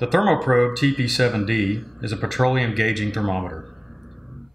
The Thermoprobe TP7D is a petroleum gauging thermometer.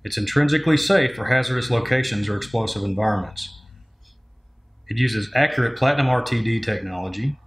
It's intrinsically safe for hazardous locations or explosive environments. It uses accurate platinum RTD technology.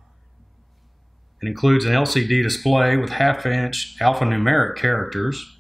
It includes an LCD display with half inch alphanumeric characters.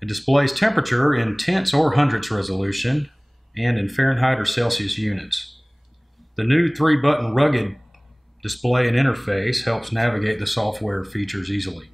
It displays temperature in tenths or hundredths resolution and in Fahrenheit or Celsius units. The new three button rugged display and interface helps navigate the software features easily.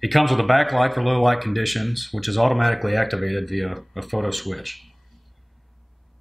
It comes with a backlight for low light conditions, which is automatically activated via a photo switch.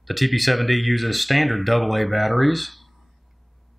The TP7D uses standard AA batteries,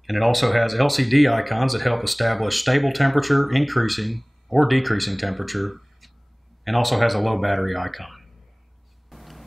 and it also has LCD icons that help establish stable temperature, increasing or decreasing temperature, and also has a low battery icon.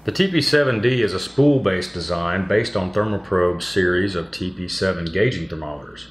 The TP7D is a spool-based design based on Thermoprobe's series of TP7 gauging thermometers.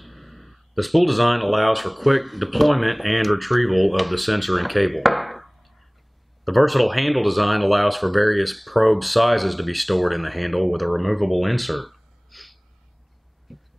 The spool design allows for quick deployment and retrieval of the sensor and cable. The versatile handle design allows for various probe sizes to be stored in the handle with a removable insert.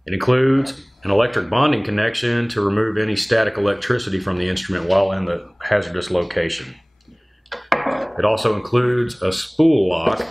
It includes an electric bonding connection to remove any static electricity from the instrument while in the hazardous location. It also includes a spool lock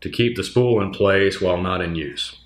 to keep the spool in place while not in use.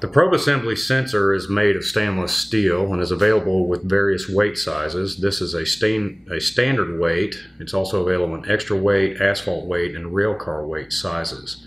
The probe assembly sensor is made of stainless steel and is available with various weight sizes. This is a, stain, a standard weight. It's also available in extra weight, asphalt weight, and railcar weight sizes.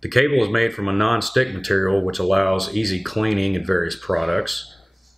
The cable is made from a non-stick material which allows easy cleaning in various products.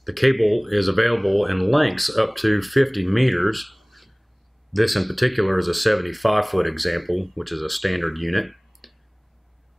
The cable is available in lengths up to 50 meters. This in particular is a 75 foot example, which is a standard unit.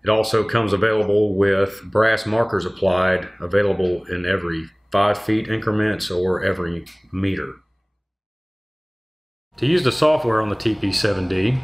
It also comes available with brass markers applied, available in every 5 feet increments or every meter. To use the software on the TP7D,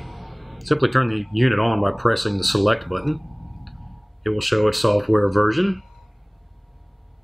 simply turn the unit on by pressing the select button. It will show its software version,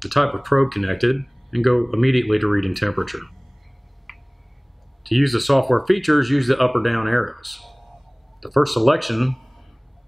the type of probe connected, and go immediately to reading temperature. To use the software features, use the up or down arrows. The first selection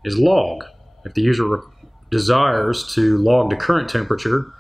is log. If the user desires to log the current temperature,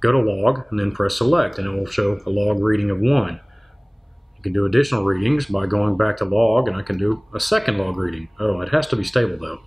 go to log and then press select and it will show a log reading of 1. You can do additional readings by going back to log and I can do a second log reading. Oh, it has to be stable though.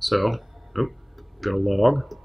So, oh, go to log,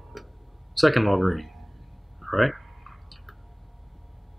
second log reading. Right.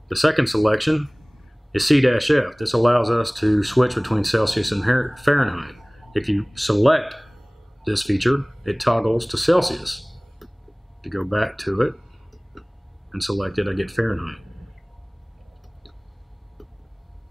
The second selection is C-F. This allows us to switch between Celsius and Fahrenheit. If you select this feature, it toggles to Celsius. To go back to it and select it, I get Fahrenheit.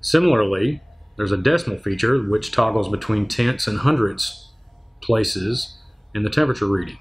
Similarly, there's a decimal feature which toggles between tenths and hundredths places in the temperature reading.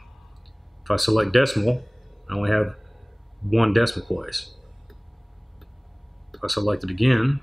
If I select decimal, I only have one decimal place. If I select it again,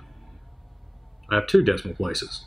I have two decimal places.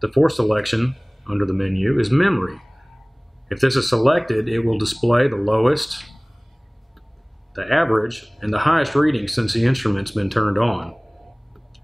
The fourth selection under the menu is memory. If this is selected, it will display the lowest, the average, and the highest reading since the instrument's been turned on.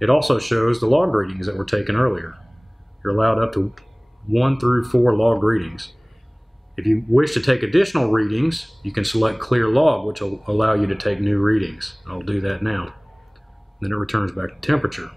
It also shows the log readings that were taken earlier. You're allowed up to one through four log readings. If you wish to take additional readings, you can select Clear Log, which will allow you to take new readings. I'll do that now. Then it returns back to temperature.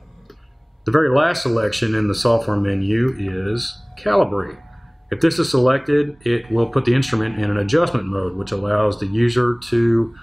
The very last selection in the software menu is Calibrate. If this is selected, it will put the instrument in an adjustment mode, which allows the user to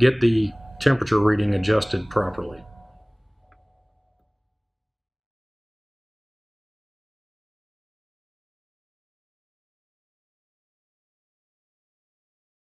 get the temperature reading adjusted properly.